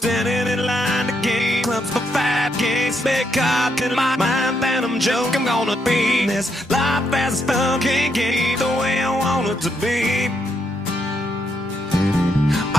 standing in line to get clubs for five games. Big caught in my mind, and I'm joking. I'm gonna be this life as fun, can't get the way I want it to be.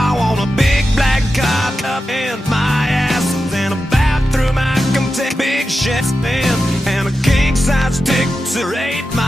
I want a big black car up in my ass and a bathroom I can take big shits in and a king size dick to rate my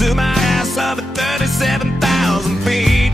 into my ass up at 37,000 feet.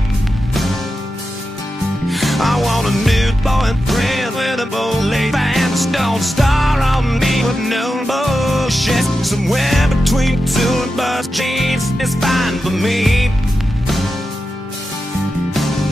I want a new boyfriend friends with a bullet pants. Don't star on me with no bullshit. Somewhere between two and bus jeans is fine for me.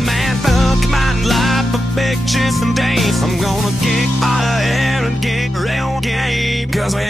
Man, fuck my life for pictures and days. I'm gonna get out of here and get real game. Cause we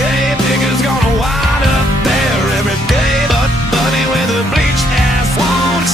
gay nigga's gonna wind up there. Every gay but bunny with a bleached ass wants.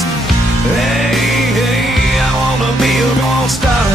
Hey, hey, I wanna be a porn star.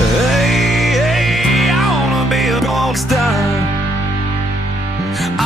Hey, hey, I wanna be a porn star.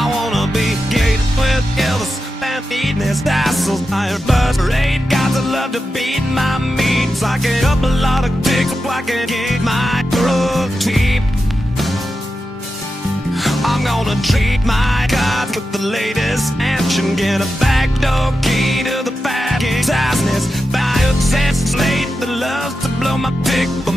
I wanna be gay with Elvis and his tassels. Iron bus parade, guys that love to beat my meat. Sucking up a lot of dicks I can get my throat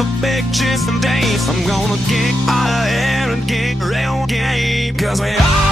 life for pictures and days. I'm gonna get out of here and get real game. Cause we all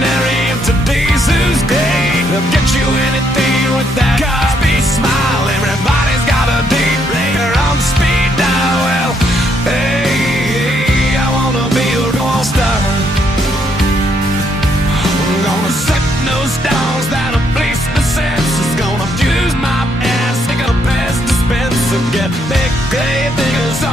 latest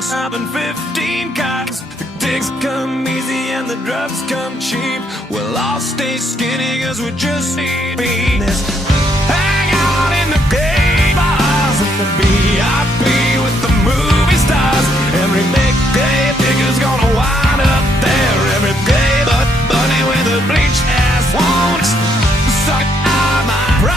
houses, having 15 cars. The dicks come easy and the drugs come cheap. We'll all stay skinny cause we just need business.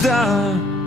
Star.